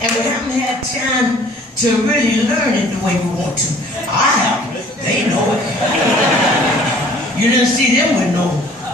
and we haven't had time to really learn it the way we want to. I have. They know it. You didn't see them with no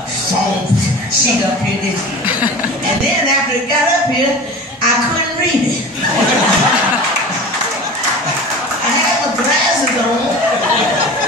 song sheet up here, did you? And then after it got up here, I couldn't read it. I had my glasses on,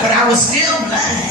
but I was still blind.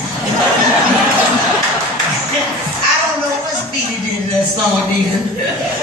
I don't know what speed he did that song, Deacon.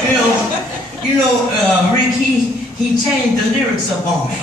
You know, you know, uh, Rick, he, he changed the lyrics up on me.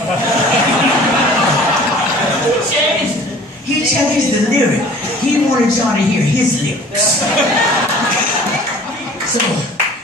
he changed He changed the lyric. He wanted y'all to hear his lyrics. so,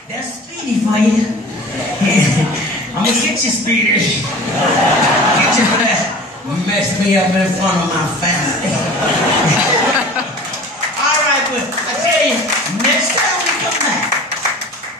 that's Speedy for you. I'm gonna get you, Speedy. Get you for that. Mess me up in front of my family. All right, but I tell you, next time we come back,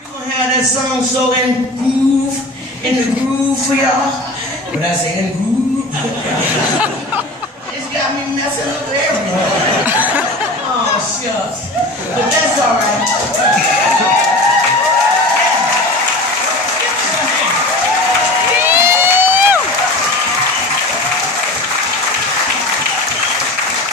we're gonna have that song so in groove, in the groove for y'all. But I say in groove. it's got me messing up everywhere. Oh, shucks. But that's all right.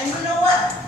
And you know what?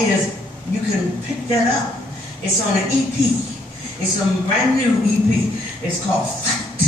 Is, you can pick that up. It's on an EP. It's a brand new EP. It's called Fight.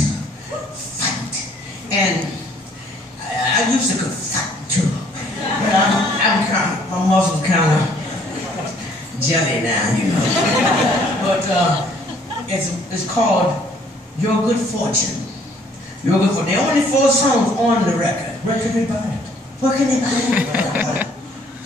Fight. And I, I used to go fight too. But I'm, I'm kind of, my muscles kind of jelly now, you know. but uh, it's, it's called Your Good Fortune. Your Good Fortune. There are only four songs on the record. Where can they buy it? What can they buy?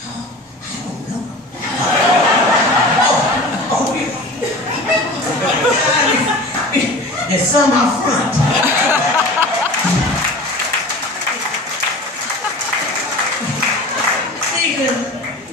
Oh, I don't know. Oh, oh, There's some out front. Stephen,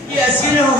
yes, you know,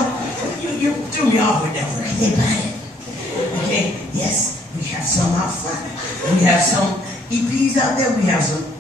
you, you threw me off with that. Where can they buy it? Okay, yes, we have some out front. We have some EPs out there. We have some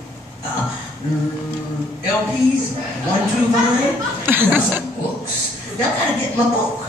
uh, mm, LPs, one through nine. We have some books. Y'all gotta get my book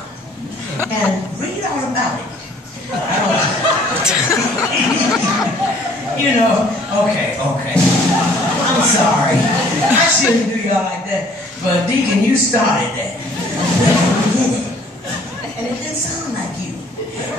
and read all about it. You know, okay, okay. I'm sorry. I shouldn't do y'all like that. But Deacon, you started that. And it didn't sound like you.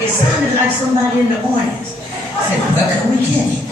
It sounded like somebody in the audience said, where can we get it?